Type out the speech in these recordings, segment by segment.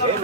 পাঁচ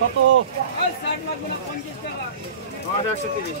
কত পাঁচ একশো তিরিশ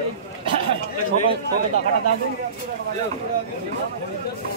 ছোট ছোট দেখাটা দাও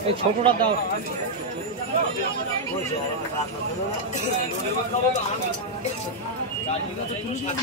এই ছোটটা দাও